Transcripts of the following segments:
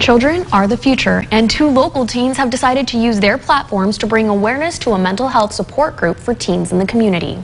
Children are the future, and two local teens have decided to use their platforms to bring awareness to a mental health support group for teens in the community.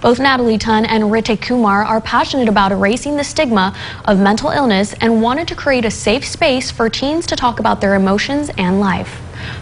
Both Natalie Tun and Ritik Kumar are passionate about erasing the stigma of mental illness and wanted to create a safe space for teens to talk about their emotions and life.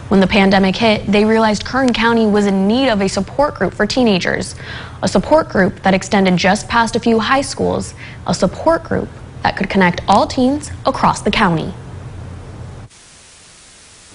When the pandemic hit, they realized Kern County was in need of a support group for teenagers, a support group that extended just past a few high schools, a support group that could connect all teens across the county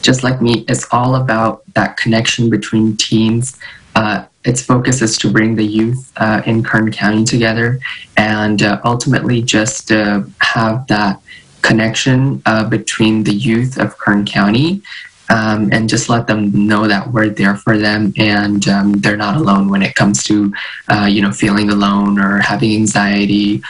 just like me, it's all about that connection between teens. Uh, its focus is to bring the youth uh, in Kern County together and uh, ultimately just uh, have that connection uh, between the youth of Kern County um, and just let them know that we're there for them and um, they're not alone when it comes to, uh, you know, feeling alone or having anxiety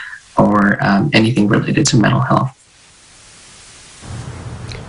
or um, anything related to mental health.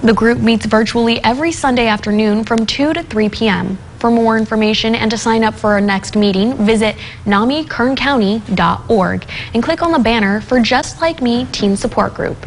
The group meets virtually every Sunday afternoon from 2 to 3 p.m. For more information and to sign up for our next meeting, visit NAMIKernCounty.org and click on the banner for Just Like Me Teen Support Group.